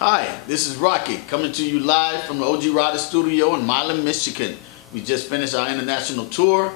Hi, this is Rocky coming to you live from the OG Rider Studio in Milan, Michigan. We just finished our international tour.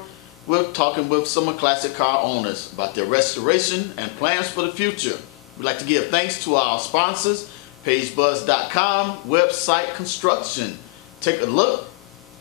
We're talking with some of classic car owners about their restoration and plans for the future. We'd like to give thanks to our sponsors, PageBuzz.com, Website Construction. Take a look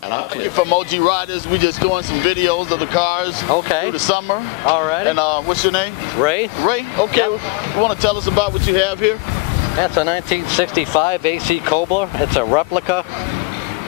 at our clip. From OG Riders, we're just doing some videos of the cars Okay. through the summer. All right. And uh, what's your name? Ray, Ray? Okay. Yep. You want to tell us about what you have here? That's a 1965 AC Cobra. It's a replica.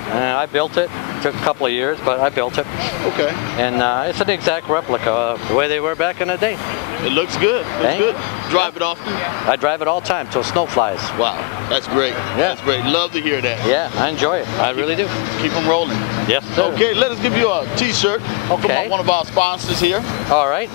Uh, I built it. Took a couple of years, but I built it. Okay. And uh, it's an exact replica of the way they were back in the day. It looks good. Looks Thank good. Drive it often? I drive it all the time till snow flies. Wow, that's great. Yeah. That's great. Love to hear that. Yeah, I enjoy it. I really do. Keep them rolling. Yes, sir. Okay, let us give you a T-shirt Okay. from one of our sponsors here. All right.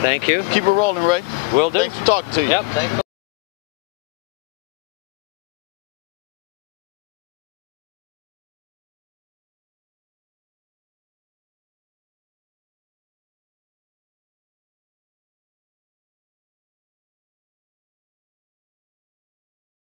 Thank you. Keep it rolling, Ray. Will do. Thanks for talking to you. Yep. Thanks.